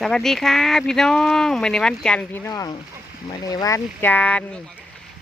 สวัสดีค่ะ พี่น้องมื่อในวันจันทร์พี่น้องมื่อในวันจันทร์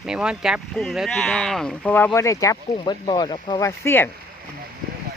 แม่มอนจับกุ้งแล้วพี่น้อง เพราะว่าบ่ได้จับกุ้งเบิดบ่อหรอกเพราะว่าเสี้ยน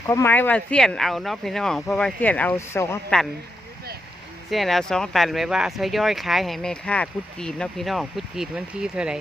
เขาหมายว่าเสี้ยนเอาเนาะพี่น้อง เพราะว่าเสี้ยนเอาสองตัน เสี้ยนเอาสองตันไว้ว่าทยอยขายให้แม่ค้าพุทธจีนเนาะพี่น้องพุทธจีนวันที่เท่าไหร่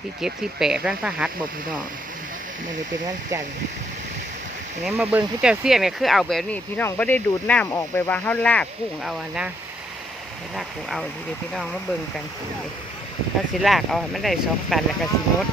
ที่เจ็ดที่แปดวันพฤหัสบ่พี่น้องมื่อนี้เป็นวันจันทร์ นี่ยมาเบิ่งเขาเจ้าเสี้ยนเนี่ยคือเอาแบบนี้ พี่น้องไม่ได้ดูดน้ำออกไปว่าเขาลากกุ้งเอาอะนะลากกุ้งเอาทีเดียวพี่น้องมาเบิ่งกันเลยเขาสิลากเอาให้มันได้สองตันแล้วก็สิงด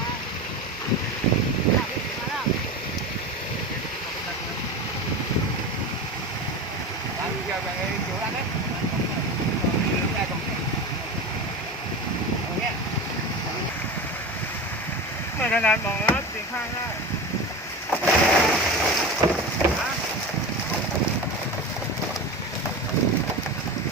ไม่ขนาดมองนะสีข้างได้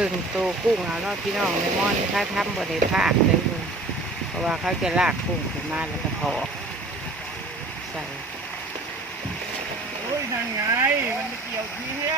บิ่งตัวกุ้งเอาเนาะพี่น้องในมอนถ้าทำบ่ได้ภาคเลยคุณเพราะว่าเขาจะลากกุ้งขึ้นมาแล้วก็ถอดใส่โอ้ยทางไงมันไม่เกี่ยวเที่ย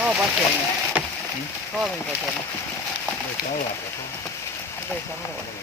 พ่อบ่เสร็จพ่อเป็นบ่เสร็จไม่ใช่หรอกได้สองโลเลย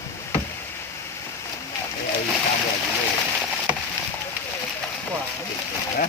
ไอ้ตามแบบนี้กว่านะ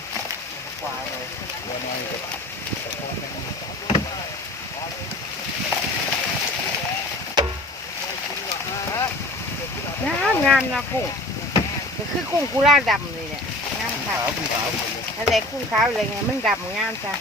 กว่าเลยตัวน้อยก็งามงามนะกุ้งก็คือกุ้งกุลาดำเลยเนี่ยงามค่ะขาวขาวหมดเลยถ้าแต่กุ้งขาวอะไรเงี้ยมันดำงามจ้ะ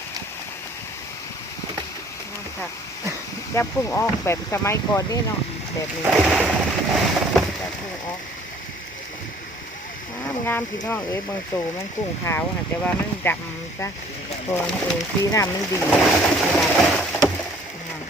ค่ะจะพุ่งออกแบบสมัยก่อนนี่เนาะแบบนี้จะพุ่งออกงามงามพี่น้องเอ้ยบางโตมันกุ้งขาวค่ะแต่ว่ามันดำจ้ะพอเออสีน้ำมันดีงาม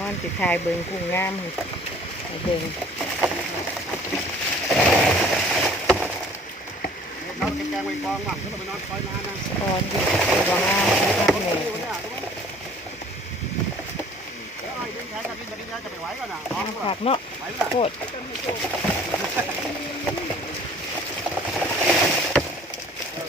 วันจิตทายเบิ่งกุ้งงามให้เบิ่ง น้องจะแกงไว้กองหวังถ้าเราไปนอนคอยนานนะตอนที่ตัวงามที่ทำเลยแล้วไอ้ดิ้นแขนกันดิ้นจะดิ้นจะไปไหวก่อนนะมองน้ำผักเนาะไหวก่อนโคตร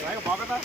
ไหวก็บอกกันนะ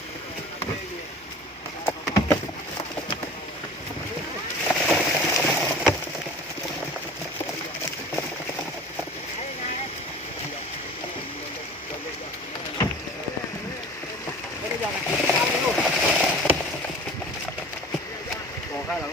บอกกันหลัง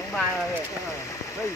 เฮ้ย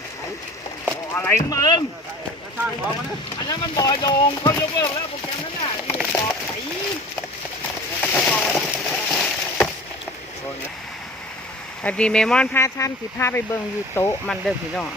บ่ออะไรมึงช่างบอกมันนะอันนั้นมันบ่อโดงเขายกเลิกแล้วโปรแกรมนั้นน่ะนี่บ่อไถพอดีเมมอนพาท่านสิพาไปเบิ่งอยู่โต๊ะมันเด้อพี่น้อง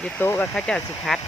อยู่โต๊ะก็เขาเจะสิคัด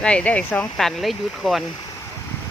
ไล่ได้สองตันเลยหยุดก่อน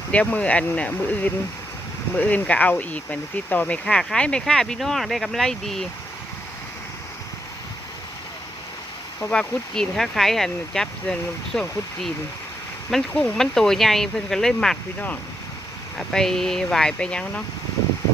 เดี๋ยวมืออันมืออื่น มืออื่นก็เอาอีกเหมันพี่ต่อไม่ค่าขายไม่ค่าพี่น้องได้กำไรดี เพ ราะว่าคุดจีนค้าขายอันจับเดือนช่วงคุดจีน มันคุ้งมันโตใหญ่เพิ่นก็เลยหมักพี่น้องเอาไปไหวายไปหยังเนาะ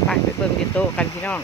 ไปไปเบิ่งที่โต๊ะกันพี่น้อง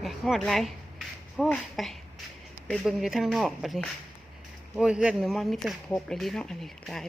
ไงหอดไรโอ้ยไป ไปเบิ่งอยู่ทางนอกบัดนี้โอ้ยเพื่อนมีมอนมิตรหกไอ้นี่เนาะอันนี้ตาย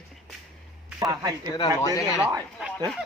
ว่าให้เจอได้ร้อยได้ไงร้อย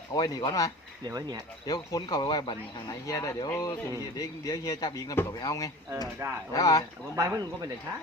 เอาไว้หนีก่อนมา เดี๋ยวไว้เนี่ย เดี๋ยวคนเข้าไปไว้บันทางไหนเฮียได้เดี๋ยวเดี๋ยวเดี๋ยวเฮียจับอีกนำตัวไปเอาไง เออได้ได้ปะใบเพิ่งก็เป็นได้ใช้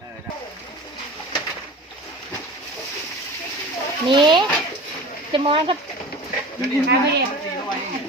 เออได้นี่จะมอนก็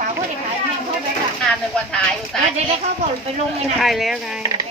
ป่าก็ได้ขายแม่เขาไปอ่านเลยวันถ่ายอุตส่าห์เด็กๆเขาก็ไปลงในนั้นถ่ายแล้วไงถ่ายแล้ว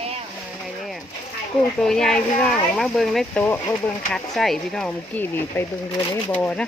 กุ้งตัวใหญ่พี่น้องมาเบิ่งในโต๊ะมาเบิ่งคัดไส้พี่น้องเมื่อกี้นี่ไปเบิ่งดูในบ่อนะ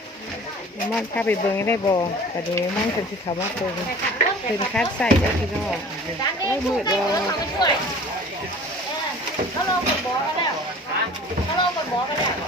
มันพาไปเบิ่งในบ่อแต่นี้มันเป็นสิเขามาเบิ่งเป็นคัดไส้ได้อพี่น้องโอ้ยมืดเลยเขาลงกับหมอกันแล้วเขาลงกับหมอกันแล้วหมอ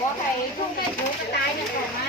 บอกใครช่วงใกล้หูกระตายเนี่ยออกมา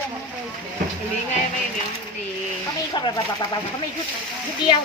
นี่ไงไม่เดี๋ยวดีเขามีเขาแบบแบบแบบแบบเขามีชุดชุดเดียว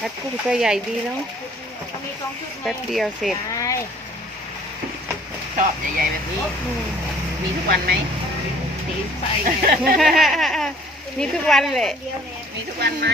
พัดกุ้งตัวใหญ่ดีเนาะเขามีสองชุดไงแป๊บเดียวเสร็จใช่ชอบใหญ่ๆแบบนี้ มีทุกวันไหมสีไฟมีทุกวันแหละเดียวเนี่ยมีทุกวันไหม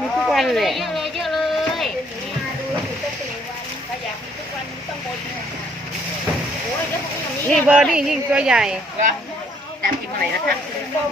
มีทุกวันแหละเยอะเลยเยอะเลยมาดูอยู่ตั้งสี่วันถ้าอยากมีทุกวันต้องบนเนี่ยโอ้ยเดี๋ยวพรุ่งนี้นี่เบอร์นี่ยิ่งตัวใหญ่ก็ จำกินเมื่อไหร่นะคะ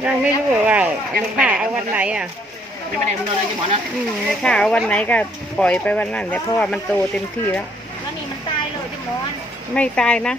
ยังไม่รู้ว่ายังค่าเอาวันไหนอะไม่ได้มันนอนเลยจะหมอเนาะอืมค่าเอาวันไหนก็ปล่อยไปวันนั้นเนี่ยเพราะว่ามันโตเต็มที่แล้ว แล้วนี่มันตายเลยจิมอนไม่ตายนะ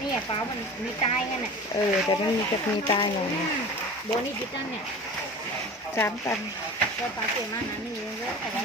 นี่ฟ้ามันมีตายงั้นน่ะเออแต่มันมีจะมีตายหน่อยโบนี่พิจันเนี่ยสามตันก็ปลาเกมานะนี่เยอะอะไร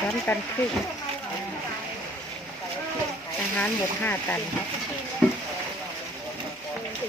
สามตันครึ่งอาหารหมดห้าตัน แล้ว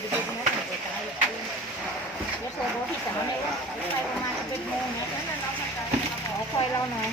โซโบที่สามเนี่ยไปประมาณจะเป็นโมงนะขอคอยเราหน่อย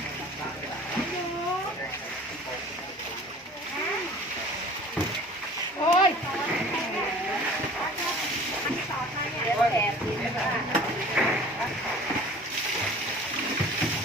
โอ้ย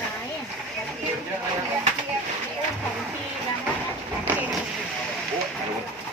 สายอะของทีนะเก่ง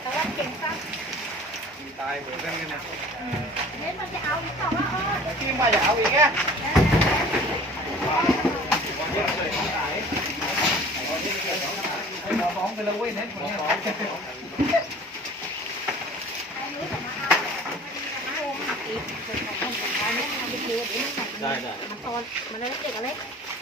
แต่ว่าเก่งซัก ตายเหมือนกันนะเน้นมันจะเอาหรื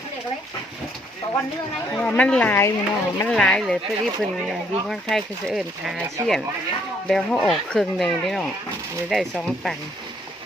อเปล่าว่าเอมันลาะว่ามันหลายเนาะมันหลายเลยเพื่อที่เพิ่นดีเมืองไทยคือเอิ้นพาเซียนแล้วเขาออกเครื่องหนึ่งได้เนาะเลยได้สองตัน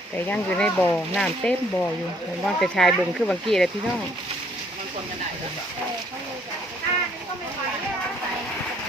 แต่ยังอยู่ในบ่อน้ำเต็มบ่ออยู่เห็นว่าแต่ชายเบิ่งคือบางกี้เลยพี่น้อง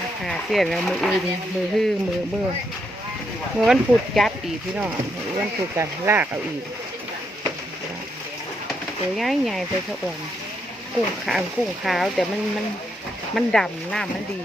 ราคาเสียนแล้วมืออื่นมือฮื้อมือเบื่อมือวันพุธจับอีกพี่น้องมือวันพุธกันลากเอาอีกตัวใหญ่ใหญ่แต่สะอ่อน กุ้งขาวกุ้งขาว แต่มันมันมันดำน้ำมันดี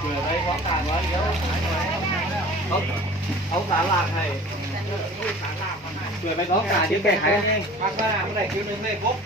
เกิดอะไรของต่างวะเดี๋ยวเขาเอาสารลากให้เกิดไปท้องกาเดี๋ยวแกหายเองพักหน้าเมื่อไหร่คิวหนึ่งไม่ครบ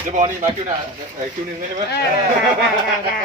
เดี๋ยวบอกนี่มาคิวหน้าเออคิวหนึ่งใช่ไหม เออได้ได้ได้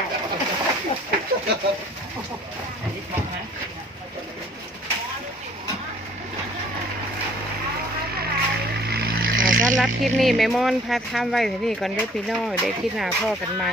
อ่าสำหรับคลิปนี้แม่มอนพาทำไว้ที่นี่ก่อนเด้อพี่น้องได้คลิปหนาพ่อกันใหม่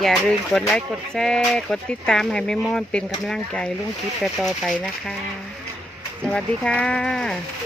อย่าลืมกดไลค์กดแชร์กดติดตามให้แม่มอนเป็นกำลังใจลุงคลิปต่อไปนะคะ สวัสดีค่ะ